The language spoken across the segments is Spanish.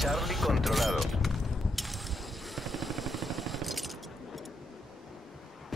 Charlie controlado.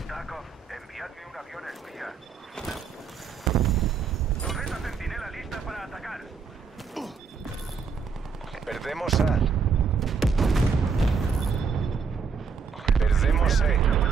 Takov, enviadme un avión espía. Torreta centinela lista para atacar. Perdemos A. Perdemos A.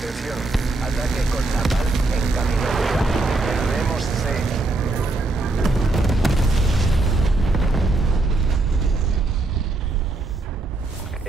Atención, ataque con napal en camino. Perdemos C.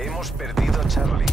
Hemos perdido Charlie.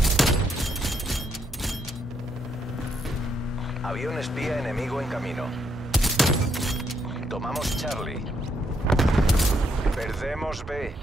Avión espía enemigo en camino. Tomamos Charlie. Perdemos B.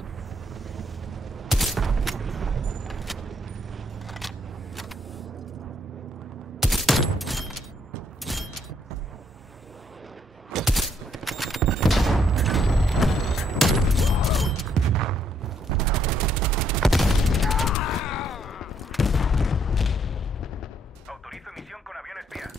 Autorizo emisión con avión espía.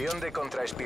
Avión de contraespionaje.